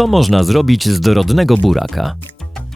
Co można zrobić z dorodnego buraka?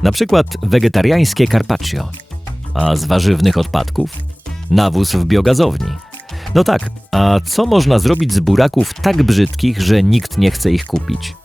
Na przykład wegetariańskie carpaccio. A z warzywnych odpadków? Nawóz w biogazowni. No tak, a co można zrobić z buraków tak brzydkich, że nikt nie chce ich kupić?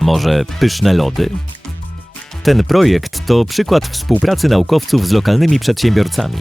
Może pyszne lody? Ten projekt to przykład współpracy naukowców z lokalnymi przedsiębiorcami.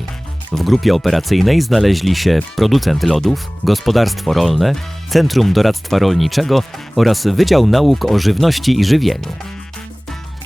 W grupie operacyjnej znaleźli się producent lodów, gospodarstwo rolne, Centrum Doradztwa Rolniczego oraz Wydział Nauk o Żywności i Żywieniu.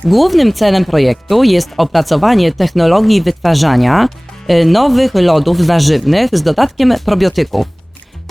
Głównym celem projektu jest opracowanie technologii wytwarzania y, nowych lodów warzywnych z dodatkiem probiotyków.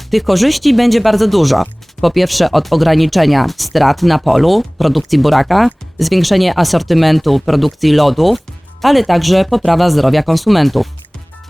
Tych korzyści będzie bardzo dużo. Po pierwsze od ograniczenia strat na polu produkcji buraka, zwiększenie asortymentu produkcji lodów, ale także poprawa zdrowia konsumentów.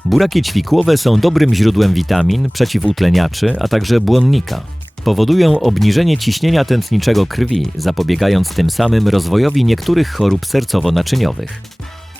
Buraki ćwikłowe są dobrym źródłem witamin, przeciwutleniaczy, a także błonnika. Powodują obniżenie ciśnienia tętniczego krwi, zapobiegając tym samym rozwojowi niektórych chorób sercowo-naczyniowych.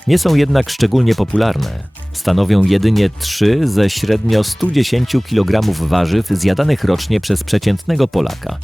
Nie są jednak szczególnie popularne. Stanowią jedynie 3 ze średnio 110 kg warzyw zjadanych rocznie przez przeciętnego Polaka.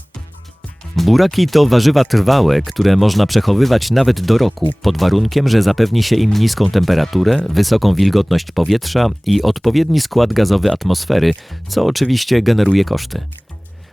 Buraki to warzywa trwałe, które można przechowywać nawet do roku, pod warunkiem, że zapewni się im niską temperaturę, wysoką wilgotność powietrza i odpowiedni skład gazowy atmosfery, co oczywiście generuje koszty.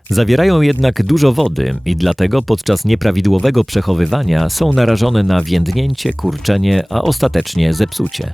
Zawierają jednak dużo wody i dlatego podczas nieprawidłowego przechowywania są narażone na więdnięcie, kurczenie, a ostatecznie zepsucie.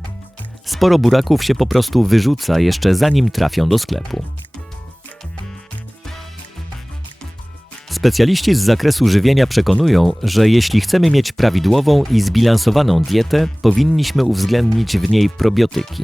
Sporo buraków się po prostu wyrzuca jeszcze zanim trafią do sklepu. Specjaliści z zakresu żywienia przekonują, że jeśli chcemy mieć prawidłową i zbilansowaną dietę, powinniśmy uwzględnić w niej probiotyki.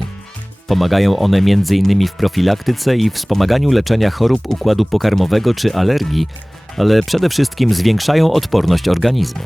Pomagają one m.in. w profilaktyce i wspomaganiu leczenia chorób układu pokarmowego czy alergii, ale przede wszystkim zwiększają odporność organizmu.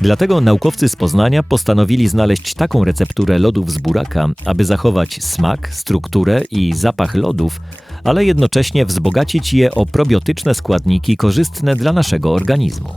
Dlatego naukowcy z Poznania postanowili znaleźć taką recepturę lodów z buraka, aby zachować smak, strukturę i zapach lodów, ale jednocześnie wzbogacić je o probiotyczne składniki korzystne dla naszego organizmu.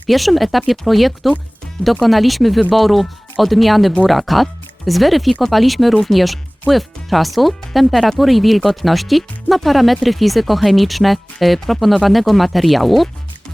W pierwszym etapie projektu dokonaliśmy wyboru odmiany buraka. Zweryfikowaliśmy również wpływ czasu, temperatury i wilgotności na parametry fizykochemiczne y, proponowanego materiału.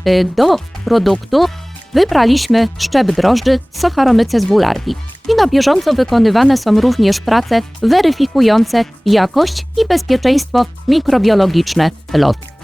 Y, Do produktu wybraliśmy szczep drożdży Saccharomyces boulardii. I na bieżąco wykonywane są również prace weryfikujące jakość i bezpieczeństwo mikrobiologiczne lodów.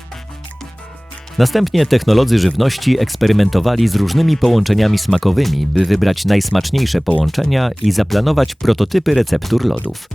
Następnie technolodzy żywności eksperymentowali z różnymi połączeniami smakowymi, by wybrać najsmaczniejsze połączenia i zaplanować prototypy receptur lodów.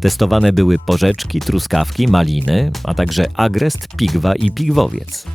Testowane były porzeczki, truskawki, maliny, a także agrest, pigwa i pigwowiec.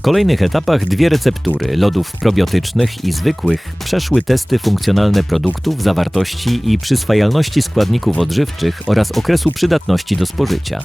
W kolejnych etapach dwie receptury lodów probiotycznych i zwykłych przeszły testy funkcjonalne produktów, zawartości i przyswajalności składników odżywczych oraz okresu przydatności do spożycia.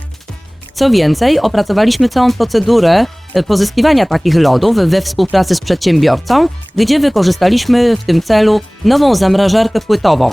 Co więcej, opracowaliśmy całą procedurę e, pozyskiwania takich lodów we współpracy z przedsiębiorcą, gdzie wykorzystaliśmy w tym celu nową zamrażarkę płytową.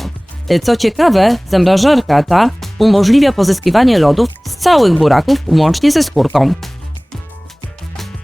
E, Co ciekawe, zamrażarka ta umożliwia pozyskiwanie lodów z całych buraków, łącznie ze skórką.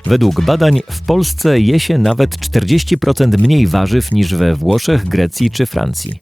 Według badań w Polsce je się nawet 40% mniej warzyw niż we Włoszech, Grecji czy Francji.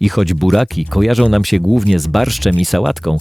I choć buraki kojarzą nam się głównie z barszczem i sałatką,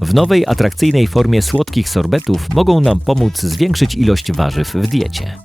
w nowej atrakcyjnej formie słodkich sorbetów mogą nam pomóc zwiększyć ilość warzyw w diecie.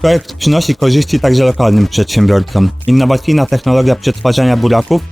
Projekt przynosi korzyści także lokalnym przedsiębiorcom. Innowacyjna technologia przetwarzania buraków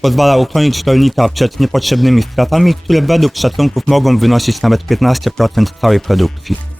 pozwala uchronić rolnika przed niepotrzebnymi stratami, które według szacunków mogą wynosić nawet 15% całej produkcji.